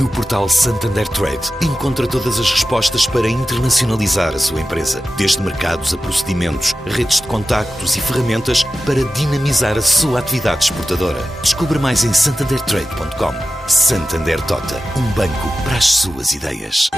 No portal Santander Trade, encontra todas as respostas para internacionalizar a sua empresa, desde mercados a procedimentos, redes de contactos e ferramentas para dinamizar a sua atividade exportadora. Descubra mais em santandertrade.com. Santander Tota, um banco para as suas ideias.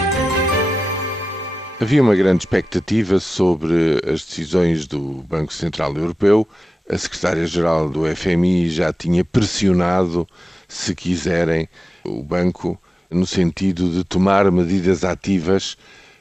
Havia uma grande expectativa sobre as decisões do Banco Central Europeu. A secretária-geral do FMI já tinha pressionado, se quiserem, o banco no sentido de tomar medidas ativas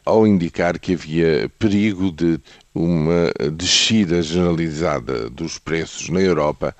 ao indicar que havia perigo de uma descida generalizada dos preços na Europa,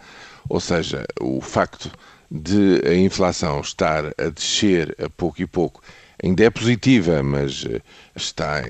ou seja, o facto de a inflação estar a descer a pouco e pouco, ainda é positiva, mas está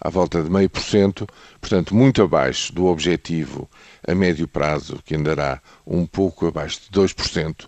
à volta de meio por cento, portanto muito abaixo do objetivo a médio prazo, que andará um pouco abaixo de 2%,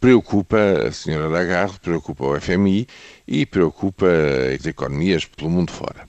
preocupa a senhora Lagarde, preocupa o FMI e preocupa as economias pelo mundo fora.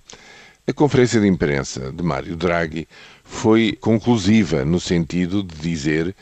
A conferência de imprensa de Mário Draghi foi conclusiva no sentido de dizer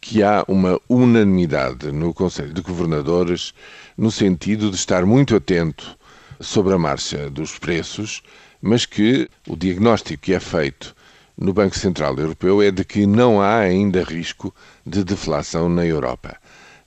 que há uma unanimidade no Conselho de Governadores no sentido de estar muito atento sobre a marcha dos preços, mas que o diagnóstico que é feito no Banco Central Europeu é de que não há ainda risco de deflação na Europa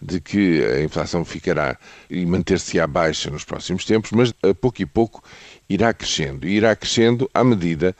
de que a inflação ficará e manter-se à baixa nos próximos tempos, mas a pouco e pouco irá crescendo. E irá crescendo à medida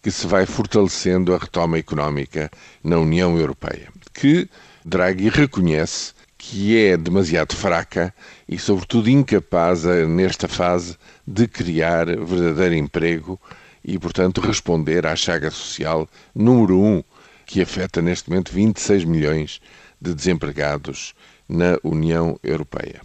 que se vai fortalecendo a retoma económica na União Europeia, que Draghi reconhece que é demasiado fraca e, sobretudo, incapaz, nesta fase, de criar verdadeiro emprego e, portanto, responder à chaga social número um, que afeta neste momento 26 milhões de desempregados na União Europeia.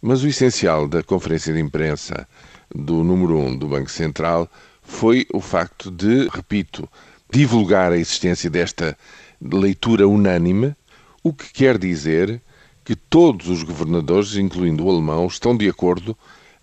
Mas o essencial da conferência de imprensa do número 1 um do Banco Central foi o facto de, repito, divulgar a existência desta leitura unânime, o que quer dizer que todos os governadores, incluindo o alemão, estão de acordo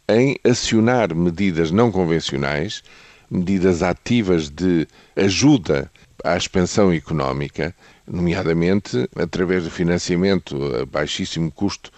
em acionar medidas não convencionais, medidas ativas de ajuda à expansão económica, nomeadamente através do financiamento a baixíssimo custo,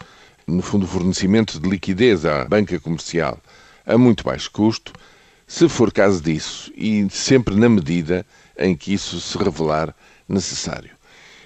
no fundo, fornecimento de liquidez à banca comercial a muito baixo custo, se for caso disso, e sempre na medida em que isso se revelar necessário.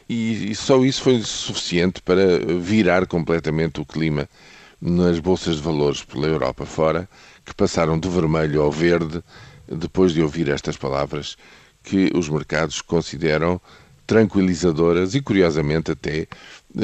E, só isso foi suficiente para virar completamente o clima nas bolsas de valores pela Europa fora, que passaram de vermelho ao verde depois de ouvir estas palavras que os mercados consideram tranquilizadoras e, curiosamente, até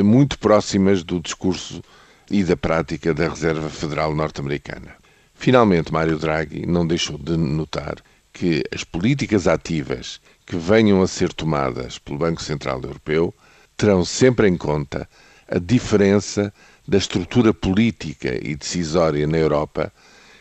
muito próximas do discurso e da prática da Reserva Federal Norte-Americana. Finalmente, Mário Draghi não deixou de notar que as políticas ativas que venham a ser tomadas pelo Banco Central Europeu terão sempre em conta a diferença da estrutura política e decisória na Europa,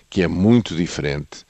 que é muito diferente,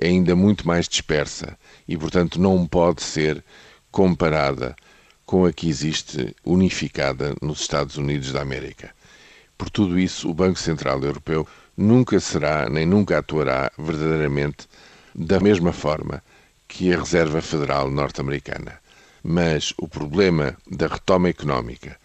ainda muito mais dispersa e, portanto, não pode ser comparada com a que existe unificada nos Estados Unidos da América. Por tudo isso, o Banco Central Europeu nunca será nem nunca atuará verdadeiramente da mesma forma que a Reserva Federal Norte-Americana. Mas o problema da retoma económica,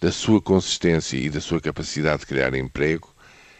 da sua consistência e da sua capacidade de criar emprego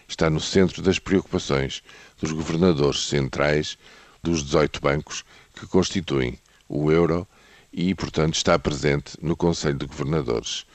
está no centro das preocupações dos governadores centrais dos 18 bancos que constituem o euro e, portanto, está presente no Conselho de Governadores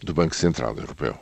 do Banco Central Europeu.